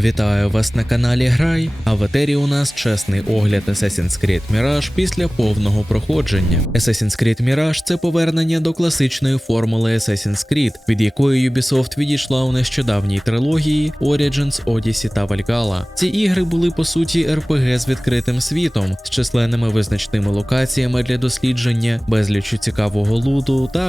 Вітаю вас на каналі Грай, а в етері у нас чесний огляд Assassin's Creed Mirage після повного проходження. Assassin's Creed Mirage – це повернення до класичної формули Assassin's Creed, від якої Ubisoft відійшла у нещодавній трилогії Origins, Odyssey та Valhalla. Ці ігри були по суті RPG з відкритим світом, з численними визначними локаціями для дослідження, безлічу цікавого луту та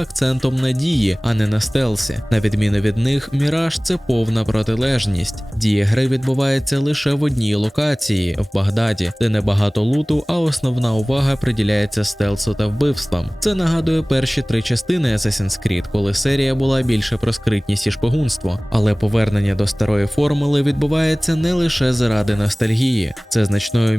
акцентом на дії, а не на стелсі. На відміну від них, Mirage – це повна протилежність. Дія гри відбувається лише в одній локації в Багдаді, де небагато луту, а основна увага приділяється стелсу та вбивствам. Це нагадує перші три частини Assassin's Creed, коли серія була більше про скритність і шпигунство. Але повернення до старої формули відбувається не лише заради ностальгії, це значною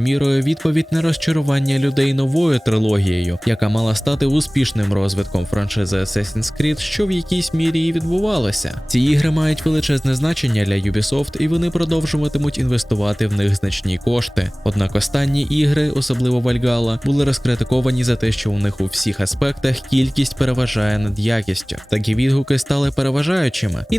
мірою відповідь на розчарування людей новою трилогією, яка мала стати успішним розвитком франшизи Assassin's Creed, що в якійсь мірі і відбувалося. Ці ігри мають величезне значення для Ubisoft, і вони продовжуватимуть інвестувати в них значні кошти. Однак останні ігри, особливо Вальгала, були розкритиковані за те, що у них у всіх аспектах кількість переважає над якістю. Такі відгуки стали переважаючими, і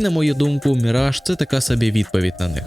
на мою думку, Міраж – це така собі відповідь на них.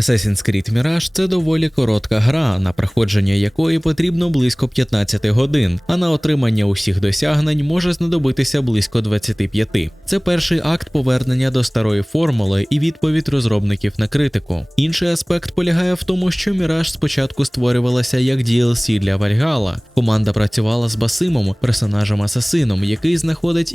Assassin's Creed Mirage – це доволі коротка гра, на проходження якої потрібно близько 15 годин, а на отримання усіх досягнень може знадобитися близько 25. Це перший акт повернення до старої формули і відповідь розробників на критику. Інший аспект полягає в тому, що Mirage спочатку створювалася як DLC для Valhalla. Команда працювала з Басимом, персонажем асасином, який знаходить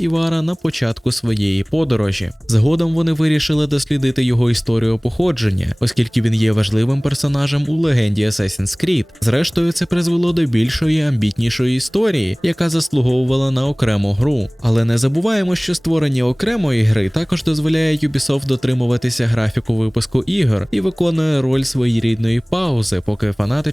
Івара на початку своєї подорожі. Згодом вони вирішили дослідити його історію походження, оскільки він є важливим персонажем у легенді Assassin's Creed. Зрештою, це призвело до більшої амбітнішої історії, яка заслуговувала на окрему гру. Але не забуваємо, що створення окремої гри також дозволяє Ubisoft дотримуватися графіку випуску ігор і виконує роль своєрідної паузи, поки фанати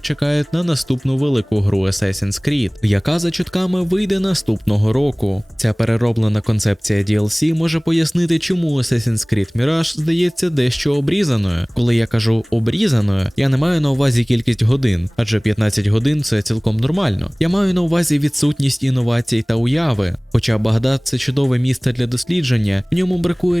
чекають на наступну велику гру Assassin's Creed, яка за чутками вийде наступного року. Ця перероблена концепція DLC може пояснити, чому Assassin's Creed Mirage здається дещо обрізаною, коли я кажу обрізаною, я не маю на увазі кількість годин, адже 15 годин це цілком нормально. Я маю на увазі відсутність інновацій та уяви. Хоча Багдад це чудове місце для дослідження, в ньому бракує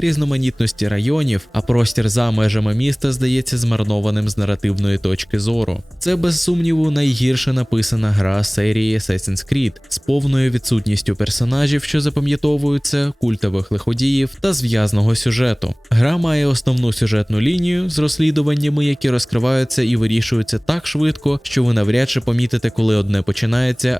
різноманітності районів, а простір за межами міста здається змарнованим з наративної точки зору. Це без сумніву найгірше написана гра серії Assassin's Creed з повною відсутністю персонажів, що запам'ятовуються, культових лиходіїв та зв'язного сюжету. Гра має основну сюжетну лінію з розслідуваннями, які розкриваються і вирішуються так швидко, що ви навряд чи помітите, коли одне починається,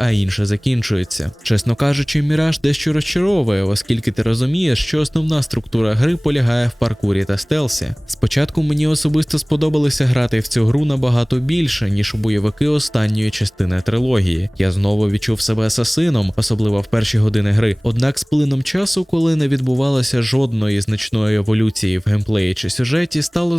а інше закінчується. Чесно кажучи, Міраж дещо розчаровує, оскільки ти розумієш, що основна структура гри полягає в паркурі та стелсі. Спочатку мені особисто сподобалося грати в цю гру набагато більше, ніж у бойовики останньої частини трилогії. Я знову відчув себе асасином, особливо в перші години гри. Однак з плином часу, коли не відбувалося жодної значної еволюції в геймплеї чи сюжеті, стало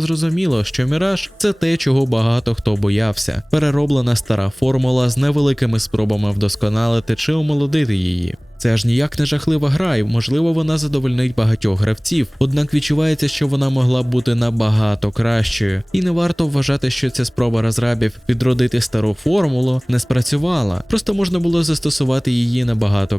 зрозуміло, що Міраж це те, чого багато хто боявся. Перероблена стара формула з невеликими спробами вдосконалити чи омолодити її. Це аж ніяк не жахлива гра, і можливо вона задовольнить багатьох гравців, однак відчувається, що вона могла б бути набагато кращою, і не варто вважати, що ця спроба розрабів відродити стару формулу не спрацювала, просто можна було застосувати її набагато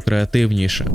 креативніше.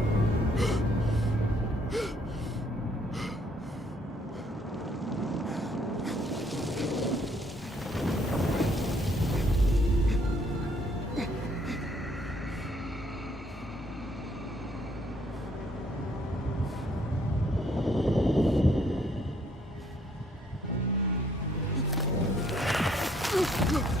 Yeah.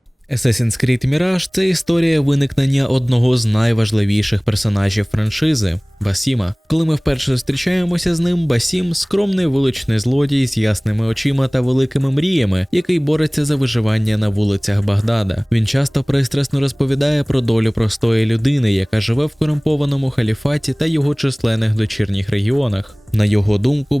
Assassin's Creed Mirage – це історія виникнення одного з найважливіших персонажів франшизи Басіма. Коли ми вперше зустрічаємося з ним, Басім скромний вуличний злодій з ясними очима та великими мріями, який бореться за виживання на вулицях Багдада. Він часто пристрасно розповідає про долю простої людини, яка живе в корумпованому халіфаті та його численних дочірніх регіонах. На його думку,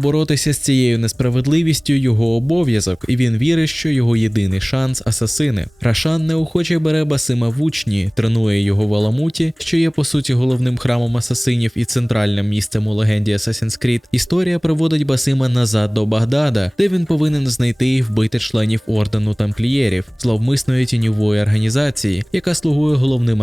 боротися з цією несправедливістю його обов'язок, і він вірить, що його єдиний шанс асасини. Рашан неохоче бере Басима в учні, тренує його в Аламуті, що є по суті головним храмом асасинів і центральним місцем у легенді Assassin's Creed. Історія приводить Басима назад до Багдада, де він повинен знайти і вбити членів ордену тамплієрів, зловмисної тіньової організації, яка слугує головним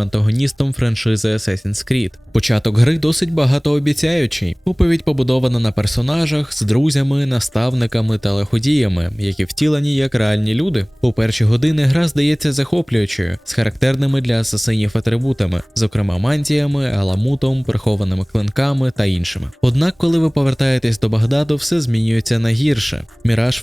антагоністом франшизи Assassin's Creed. Початок гри досить багатообіцяючий. Оповідь побудована на персонажах з друзями, наставниками та лиходіями, які втілені як реальні люди. У перші години гра здається захоплюючою, з характерними для асасинів атрибутами, зокрема мантіями, аламутом, прихованими клинками та іншими. Однак, коли ви повертаєтесь до Багдаду, все змінюється на гірше. Міраж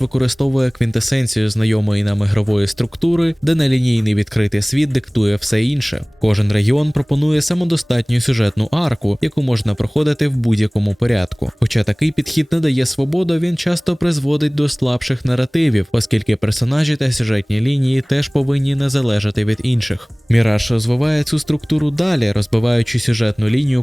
використовує квінтесенцію знайомої нам ігрової структури, де нелінійний відкритий світ диктує все інше. Кожен регіон пропонує самодостатню сюжетну арку, яку можна проходити в будь-якому порядку. Хоча такий підхід не дає свободу, він часто призводить до слабших наративів, оскільки персонажі та сюжетні лінії теж повинні не залежати від інших. Міраж розвиває цю структуру далі, розбиваючи сюжетну лінію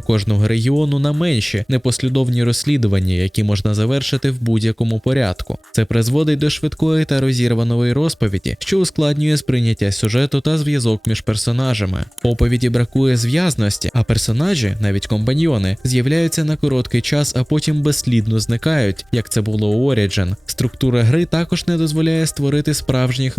кожного регіону на менші, непослідовні розслідування, які можна завершити в будь-якому порядку. Це призводить до швидкої та розірваної розповіді, що ускладнює сприйняття сюжету та зв'язок між персонажами. Оповіді бракує зв'язності, а персонажі, навіть компаньйони, з'являються на короткий час, а потім безслідно зникають, як це було у Origin. Структура гри також не дозволяє створити справжніх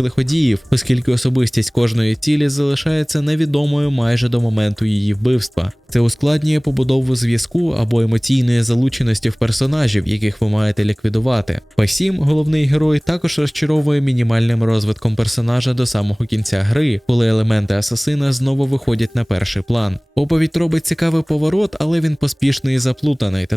лиходіїв, оскільки особистість кожної цілі залишається невідомою майже до моменту її вбивства. Це ускладнює побудову зв'язку або емоційної залученості в персонажів, яких ви маєте ліквідувати. Пасім, головний герой, також розчаровує мінімальним розвитком персонажа до самого кінця гри, коли елементи асасина знову виходять на перший план. Оповідь робить цікавий поворот, але він поспішний і заплутаний та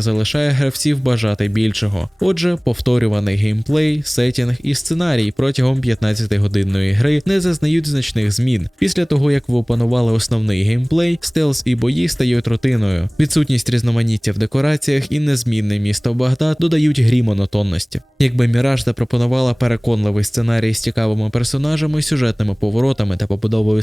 залишає гравців бажати більшого. Отже, повторюваний геймплей, сетінг і сценарій протягом 15-годинної гри не зазнають значних змін. Після того як ви опанували основний геймплей, стелс і бої стають рутиною. Відсутність різноманіття в декораціях і незмінне місто Багдад додають грі монотонності. Якби Міраж запропонувала переконливий сценарій з цікавими персонажами, сюжетними поворотами та побудовою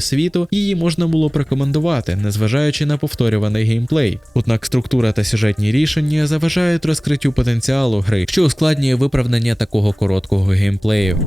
світу, її можна було б рекомендувати, незважаючи на повторюваний геймплей. Однак структура та сюжетні рішення заважають розкриттю потенціалу гри, що ускладнює виправдання такого короткого геймплею.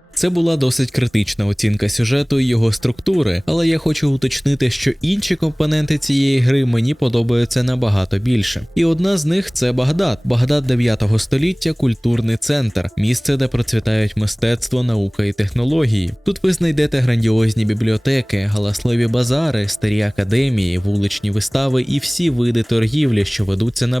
Це була досить критична оцінка сюжету і його структури, але я хочу уточнити, що інші компоненти цієї гри мені подобаються набагато більше. І одна з них це Багдад. Багдад 9 століття культурний центр, місце, де процвітають мистецтво, наука і технології. Тут ви знайдете грандіозні бібліотеки, галасливі базари, старі академії, вуличні вистави і всі види торгівлі, що ведуться на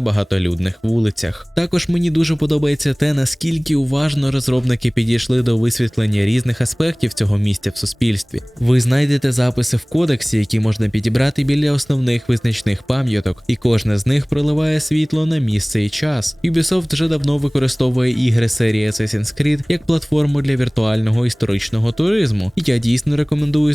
багатолюдних вулицях. Також мені дуже подобається те, наскільки уважно розробники підійшли до висвітлення різних аспектів цього місця в суспільстві. Ви знайдете записи в кодексі, які можна підібрати біля основних визначних пам'яток, і кожна з них проливає світло на місце і час. Ubisoft вже давно використовує ігри серії Assassin's Creed як платформу для віртуального історичного туризму. І я дійсно рекомендую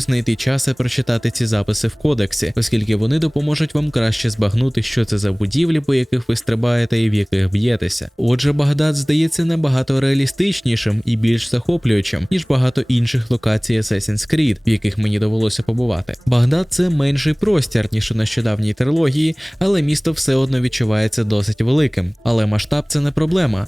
знайти час і прочитати ці записи в кодексі, оскільки вони допоможуть вам краще збагнути, що це за будівлі, по яких ви стрибаєте і в яких б'єтеся. Отже, Багдад здається набагато реалістичнішим і більш захоплюючим, ніж багато інших локацій Assassin's Creed, в яких мені довелося побувати. Багдад це менший простір, ніж у нещодавній трилогії, але місто все одно відчувається досить великим. Але масштаб це не проблема.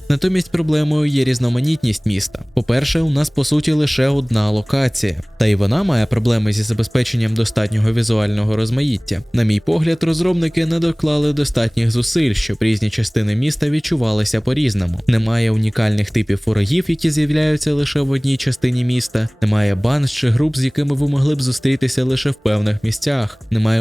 Натомість проблемою є різноманітність міста. По-перше, у нас по суті лише одна локація, та й вона має проблеми зі забезпеченням достатнього візуального розмаїття. На мій погляд, розробники не доклали достатніх зусиль, щоб різні частини міста відчувалися по-різному. Немає унікальних типів ворогів, які з'являються лише в одній частині міста, немає банд чи груп, з якими ви могли б зустрітися лише в певних місцях. Немає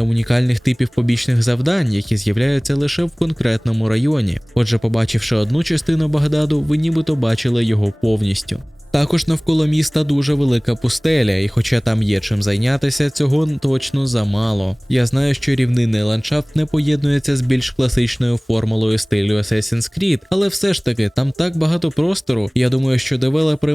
унікальних типів побічних завдань, які з'являються лише в конкретному районі. Отже, побачивши одну частину Багдаду, ви нібито бачили його повністю. Також навколо міста дуже велика пустеля, і хоча там є чим зайнятися, цього точно замало. Я знаю, що рівнинний ландшафт не поєднується з більш класичною формулою стилю Assassin's Creed, але все ж таки там так багато простору. Я думаю, що девелопери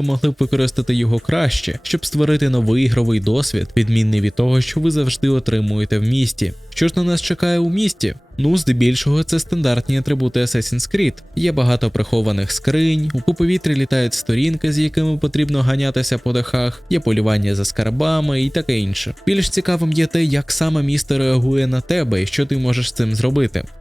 могли б використати його краще, щоб створити новий ігровий досвід, відмінний від того, що ви завжди отримуєте в місті. Що ж на нас чекає у місті? Ну, здебільшого, це стандартні атрибути Assassin's Creed. Є багато прихованих скринь, у повітрі літають сторінки, з якими потрібно ганятися по дахах, є полювання за скарбами і таке інше. Більш цікавим є те, як саме місто реагує на тебе і що ти можеш з цим зробити.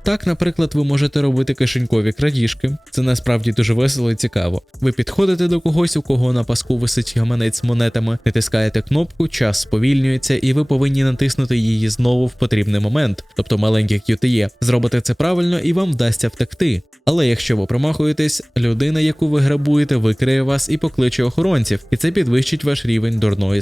Так, наприклад, ви можете робити кишенькові крадіжки. Це насправді дуже весело і цікаво. Ви підходите до когось, у кого на паску висить гаманець з монетами, натискаєте кнопку, час сповільнюється, і ви повинні натиснути її знову в потрібний момент, тобто маленьке QTE. Зробите це правильно і вам вдасться втекти. Але якщо ви промахуєтесь, людина, яку ви грабуєте, викриє вас і покличе охоронців, і це підвищить ваш рівень дурної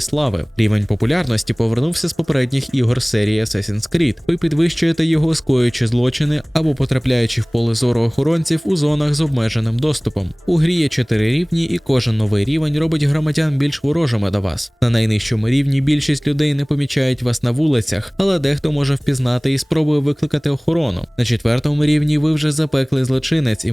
слави. Рівень популярності повернувся з попередніх ігор серії Assassin's Creed. Ви підвищуєте його, скоюючи злочини або потрапляючи в поле зору охоронців у зонах з обмеженим доступом. У грі є 4 рівні, і кожен новий рівень робить громадян більш ворожими до вас. На найнижчому рівні більшість людей не помічають вас на вулицях, але дехто може впізнати і спробує викликати охорону. На четвертому рівні ви вже запеклий злочинець, і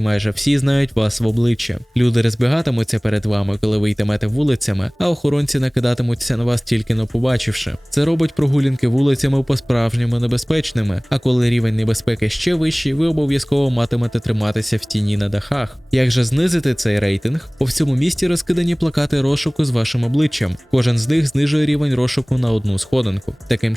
майже всі знають вас в обличчя. Люди розбігатимуться перед вами, коли ви йтимете вулицями, а охоронці накидатимуться на вас тільки но побачивши. Це робить прогулянки вулицями по-справжньому небезпечними. А коли рівень небезпеки ще вищий, ви обов'язково матимете триматися в тіні на дахах. Як же знизити цей рейтинг? По всьому місті розкидані плакати розшуку з вашим обличчям. Кожен з них знижує рівень розшуку на одну сходинку. Таким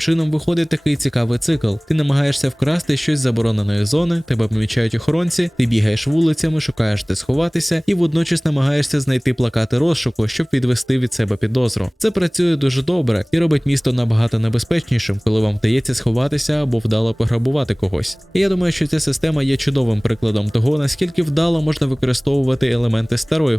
чином виходить такий цікавий цикл. Ти намагаєшся вкрасти щось з забороненої зони, тебе помічають охоронці, ти бігаєш вулицями, шукаєш де сховатися і водночас намагаєшся знайти плакати розшуку, щоб відвести від себе підозру. Це працює дуже добре і робить місто набагато небезпечнішим, коли вам вдається сховатися або вдало пограбувати когось. І я думаю, що ця система є чудовим прикладом того, наскільки вдало можна використовувати елементи старої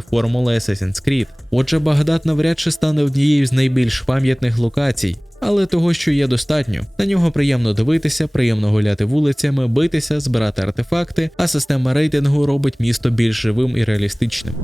формули Assassin's Creed. Отже, Багдад навряд чи стане однією з найбільш пам'ятних локацій. Але того, що є достатньо. На нього приємно дивитися, приємно гуляти вулицями, битися, збирати артефакти, а система рейтингу робить місто більш живим і реалістичним.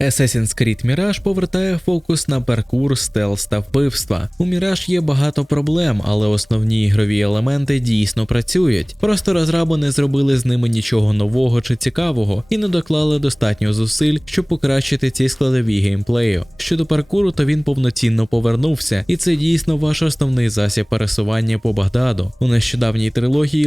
Assassin's Creed Mirage повертає фокус на паркур, стелс та вбивства. У Mirage є багато проблем, але основні ігрові елементи дійсно працюють. Просто розраби не зробили з ними нічого нового чи цікавого і не доклали достатньо зусиль, щоб покращити ці складові геймплею. Щодо паркуру, то він повноцінно повернувся, і це дійсно ваш основний засіб пересування по Багдаду. У нещодавній трилогії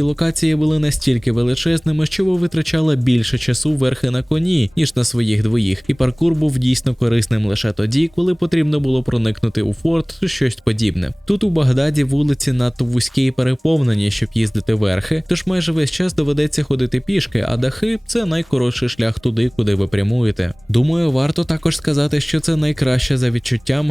локації були настільки величезними, що ви витрачали більше часу верхи на коні, ніж на своїх двоїх, і паркур був дійсно корисним лише тоді, коли потрібно було проникнути у форт чи щось подібне. Тут у Багдаді вулиці надто вузькі і переповнені, щоб їздити верхи, тож майже весь час доведеться ходити пішки, а дахи це найкоротший шлях туди, куди ви прямуєте. Думаю, варто також сказати, що це найкраща за відчуттям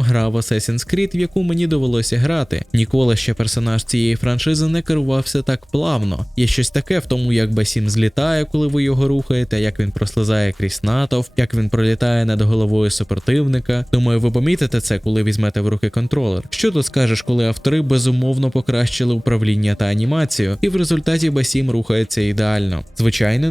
гра в Assassin's Creed, в яку мені довелося грати. Ніколи ще персонаж цієї франшизи не керувався так плавно. Є щось таке в тому, як Басім злітає, коли ви його рухаєте, як він прослизає крізь натовп, як він пролітає над головою супротивника. Думаю, ви помітите це, коли візьмете в руки контролер. Що тут скажеш, коли автори безумовно покращили управління та анімацію, і в результаті Басім рухається ідеально. Звичайно,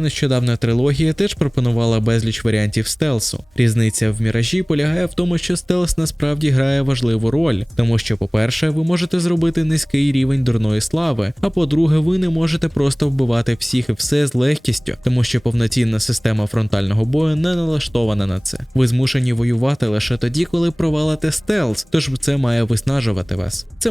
нещодавна трилогія теж пропонувала безліч варіантів стелсу. Різниця в міражі полягає в тому, що стелс насправді грає важливу роль, тому що, по-перше, ви можете зробити низький рівень дурної слави, а по-друге, ви не можете просто вбивати всіх і все з легкістю, тому що повноцінна система фронтального бою не налаштована на це. Ви змушені воювати лише тоді, коли провалите стелс, тож це має виснажувати вас. Це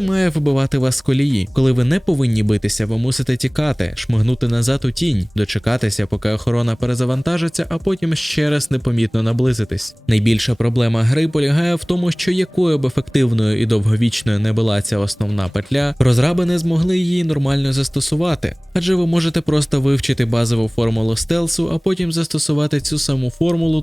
має вибивати вас з колії. Коли ви не повинні битися, ви мусите тікати, шмигнути назад у тінь, дочекатися, поки охорона перезавантажиться, а потім ще раз непомітно наблизитись. Найбільша проблема гри полягає в тому, що якою б ефективною і довговічною не була ця основна петля, розраби не змогли її нормально застосувати, адже ви можете просто вивчити базову формулу стелсу, а потім застосувати цю саму формулу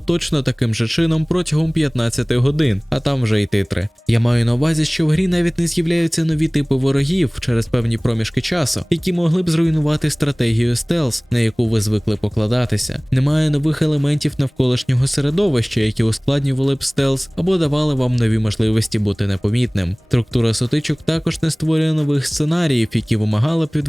точно таким же чином протягом 15 годин, а там вже й титри. Я маю на увазі, що в грі навіть не з'являються нові типи ворогів через певні проміжки часу, які могли б зруйнувати стратегію стелс, на яку ви звикли покладатися. Немає нових елементів навколишнього середовища, які ускладнювали б стелс або давали вам нові можливості бути непомітним. Структура сутичок також не створює нових сценаріїв, які вимагали б від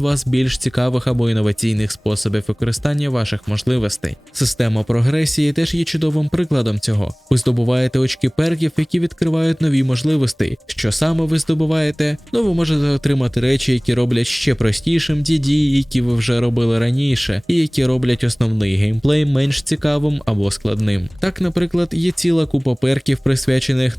вас більш цікавих або інноваційних способів використання ваших можливостей. Система прогресії теж є чудовим прикладом цього. Ви здобуваєте очки перків, які відкривають нові можливості. Що саме ви здобуваєте? Ну ви можете отримати речі, які роблять ще простішим ті дії, які ви вже робили раніше, і які роблять основний геймплей менш цікавим або складним. Так, наприклад, є ціла купа перків, присвячених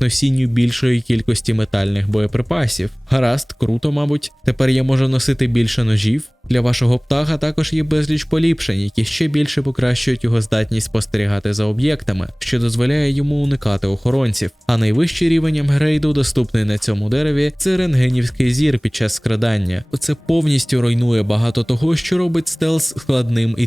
носінню більшої кількості метальних боєприпасів. Гаразд, круто, мабуть. Тепер я можу носити більше ножів. Для вашого птаха також є безліч поліпшень, які ще більше покращують його здатність спостерігати за об'єктами, що дозволяє йому уникати охоронців. А найвищий рівень апгрейду, доступний на цьому дереві, це рентгенівський зір під час скрадання. Це повністю руйнує багато того, що робить стелс складним і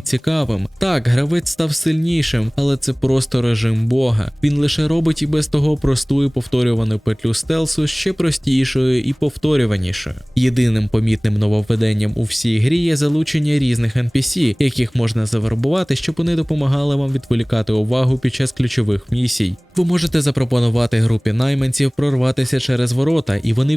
цікавим. Так, гравець став сильнішим, але це просто режим бога. Він лише робить і без того просту і повторювану петлю стелсу ще простішою і повторюванішою. Єдиним помітним нововведенням у всій грі є залучення різних NPC, яких можна завербувати, щоб вони допомагали вам відволікати увагу під час ключових місій. Ви можете запропонувати групі найманців прорватися через ворота, і вони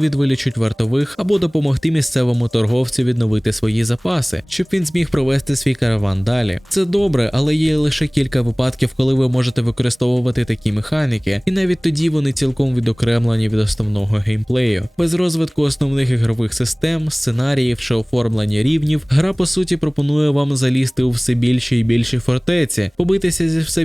відволічуть вартових або допомогти місцевому торговцю відновити свої запаси, щоб він зміг провести свій караван далі. Це добре, але є лише кілька випадків, коли ви можете використовувати такі механіки, і навіть тоді вони цілком відокремлені від основного геймплею. Без розвитку основних ігрових систем, сценаріїв чи оформлення рівнів, гра по суті пропонує вам залізти у все більші і більші фортеці, побитися зі все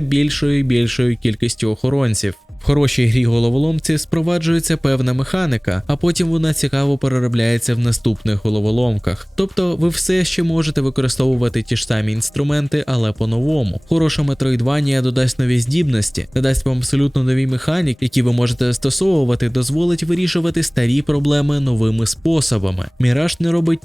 більшою і більшою кількістю охоронців. Хорошій грі головоломці спроваджується певна механіка, а потім вона цікаво переробляється в наступних головоломках. Тобто ви все ще можете використовувати ті ж самі інструменти, але по-новому. Хороша метроїдванія додасть нові здібності, надасть вам абсолютно нові механіки, які ви можете застосовувати, дозволить вирішувати старі проблеми новими способами. Міраж не робить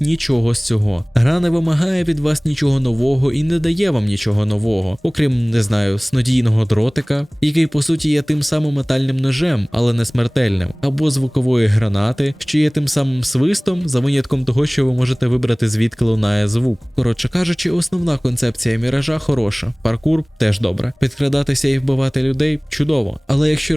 нічого з цього. Гра не вимагає від вас нічого нового і не дає вам нічого нового, окрім не знаю, снодійного дротика, який по суті є тим самим метальним ножем, але не смертельним, або звукової гранати, що є тим самим свистом, за винятком того, що ви можете вибрати звідки лунає звук. Коротше кажучи, основна концепція міража хороша. Паркур теж добре. Підкрадатися і вбивати людей чудово. Але якщо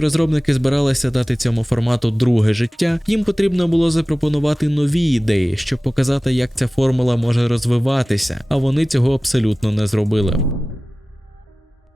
розробники збиралися дати цьому формату друге життя, їм потрібно було запропонувати нові ідеї, щоб показати, як ця формула може розвиватися, а вони цього абсолютно не зробили.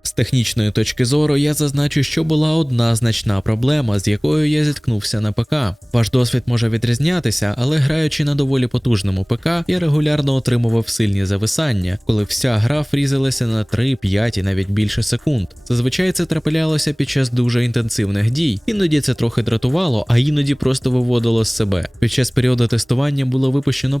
З технічної точки зору я зазначу, що була одна значна проблема, з якою я зіткнувся на ПК. Ваш досвід може відрізнятися, але граючи на доволі потужному ПК, я регулярно отримував сильні зависання, коли вся гра фрізилася на 3, 5 і навіть більше секунд. Зазвичай це траплялося під час дуже інтенсивних дій. Іноді це трохи дратувало, а іноді просто виводило з себе. Під час періоду тестування було випущено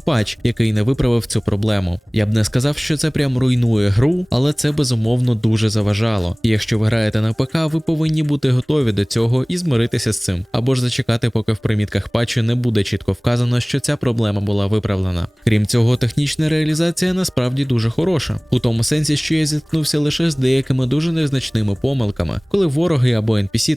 патч, який не виправив цю проблему. Я б не сказав, що це прям руйнує гру, але це безумовно дуже заважало. І якщо ви граєте на ПК, ви повинні бути готові до цього і змиритися з цим, або ж зачекати, поки в примітках патчу не буде чітко вказано, що ця проблема була виправлена. Крім цього, технічна реалізація насправді дуже хороша, у тому сенсі, що я зіткнувся лише з деякими дуже незначними помилками, коли вороги або NPC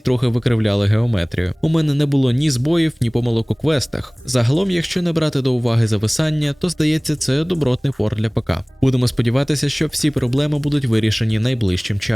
трохи викривляли геометрію. У мене не було ні збоїв, ні помилок у квестах. Загалом, якщо не брати до уваги зависання, то здається, це добротний порт для ПК. Будемо сподіватися, що всі проблеми будуть вирішені найближчим часом.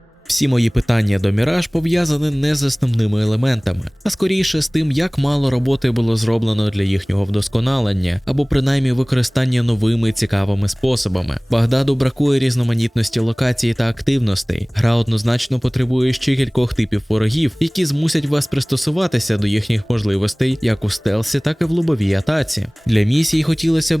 Всі мої питання до Міраж пов'язані не з основними елементами, а скоріше з тим, як мало роботи було зроблено для їхнього вдосконалення або принаймні використання новими цікавими способами. Багдаду бракує різноманітності локацій та активностей. Гра однозначно потребує ще кількох типів ворогів, які змусять вас пристосуватися до їхніх можливостей як у стелсі, так і в лобовій атаці. Для місій хотілося б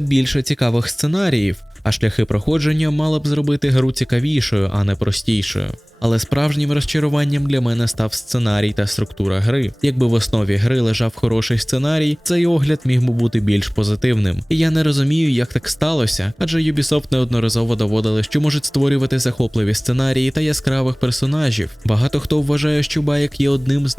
більше цікавих сценаріїв, а шляхи проходження мали б зробити гру цікавішою, а не простішою. Але справжнім розчаруванням для мене став сценарій та структура гри. Якби в основі гри лежав хороший сценарій, цей огляд міг би бути більш позитивним. І я не розумію, як так сталося, адже Ubisoft неодноразово доводили, що можуть створювати захопливі сценарії та яскравих персонажів. Багато хто вважає, що Байк є одним з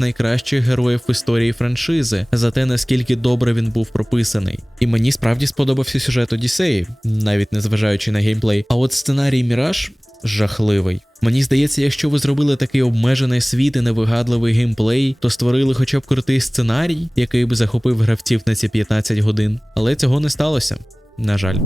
найкращих героїв в історії франшизи, за те наскільки добре він був прописаний. І мені справді сподобався сюжет Одіссеї, навіть не зважаючи на геймплей. А от сценарій Міраж жахливий. Мені здається, якщо ви зробили такий обмежений світ і невигадливий геймплей, то створили хоча б крутий сценарій, який би захопив гравців на ці 15 годин. Але цього не сталося. На жаль,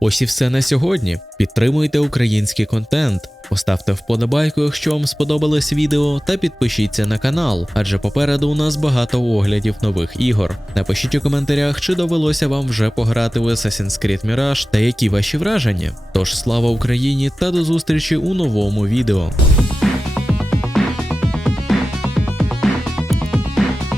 ось і все на сьогодні. Підтримуйте український контент, поставте вподобайку, якщо вам сподобалось відео, та підпишіться на канал, адже попереду у нас багато оглядів нових ігор. Напишіть у коментарях, чи довелося вам вже пограти в Assassin's Creed Mirage та які ваші враження. Тож слава Україні та до зустрічі у новому відео.